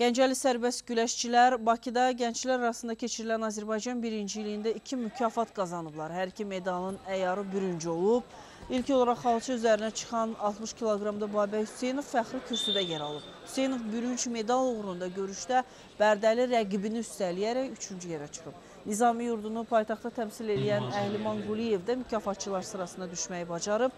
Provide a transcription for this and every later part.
Gəncəli sərbəst güləşçilər Bakıda gənclər arasında keçirilən Azərbaycan birinciliyində iki mükafat qazanıblar. Hər iki medalın əyarı bürüncü olub. İlk olaraq xalça üzərinə çıxan 60 kiloqramda Babək Hüseynov fəxri kürsüdə yer alıb. Hüseynov bürünc medal uğrunda görüşdə Bərdəli rəqibini üstələyərək üçüncü yerə çıxıb. Nizami yurdunu paytaxtda təmsil edən Əhliman Quliyev də mükafatçılar sırasına düşməyi bacarıb.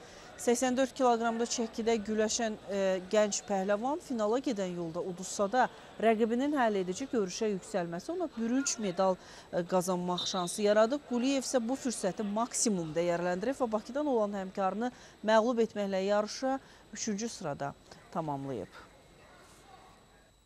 84 kiloqramda çəkidə güləşən e, gənc pəhləvan finala gedən yolda uduzsa da rəqibinin həll edici görüşə yüksəlməsi ona bürünc medal e, qazanmaq şansı yaradıb. Quliyev isə bu fürsəti maksimum dəyərləndirib və Bakıdan olan həmkarını məğlub etməklə yarışa 3-cü sırada tamamlayıb.